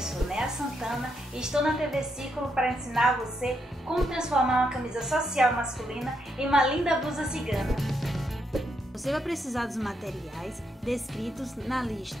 sou Nea Santana e estou na TV Círculo para ensinar você como transformar uma camisa social masculina em uma linda blusa cigana. Você vai precisar dos materiais descritos na lista.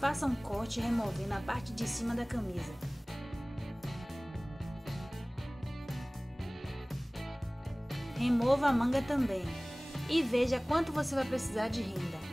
Faça um corte removendo a parte de cima da camisa. Remova a manga também e veja quanto você vai precisar de renda.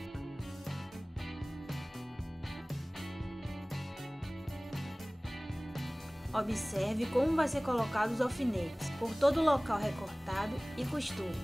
Observe como vai ser colocado os alfinetes por todo o local recortado e costure,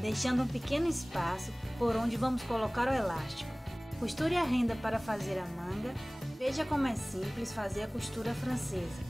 deixando um pequeno espaço por onde vamos colocar o elástico. Costure a renda para fazer a manga. Veja como é simples fazer a costura francesa.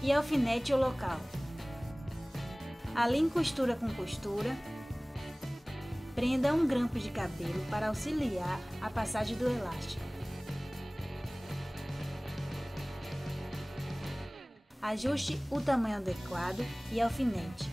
E alfinete o local. Alinhe costura com costura Prenda um grampo de cabelo para auxiliar a passagem do elástico. Ajuste o tamanho adequado e alfinete.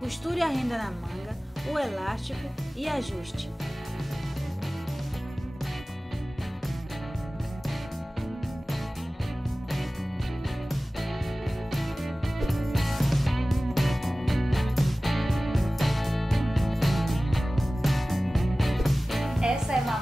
Costure a renda na manga, o elástico e ajuste.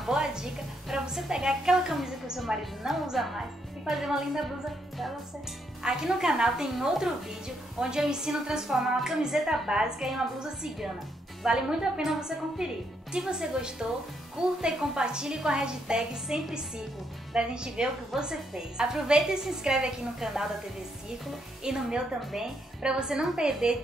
Boa dica para você pegar aquela camisa que o seu marido não usa mais e fazer uma linda blusa para você. Aqui no canal tem outro vídeo onde eu ensino a transformar uma camiseta básica em uma blusa cigana. Vale muito a pena você conferir. Se você gostou, curta e compartilhe com a hashtag Sempre Círculo pra gente ver o que você fez. Aproveita e se inscreve aqui no canal da TV Círculo e no meu também, para você não perder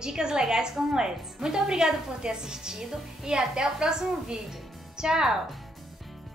dicas legais como essas. Muito obrigada por ter assistido e até o próximo vídeo. Tchau!